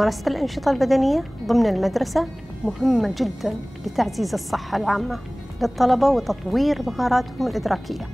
ممارسة الأنشطة البدنية ضمن المدرسة مهمة جدا لتعزيز الصحة العامة للطلبة وتطوير مهاراتهم الإدراكية.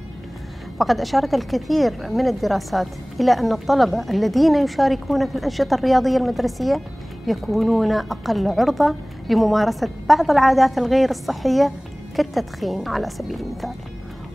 فقد أشارت الكثير من الدراسات إلى أن الطلبة الذين يشاركون في الأنشطة الرياضية المدرسية يكونون أقل عرضة لممارسة بعض العادات الغير الصحية كالتدخين على سبيل المثال.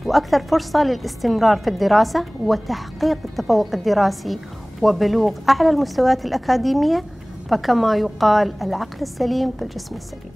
وأكثر فرصة للاستمرار في الدراسة وتحقيق التفوق الدراسي وبلوغ أعلى المستويات الأكاديمية فكما يقال العقل السليم في الجسم السليم.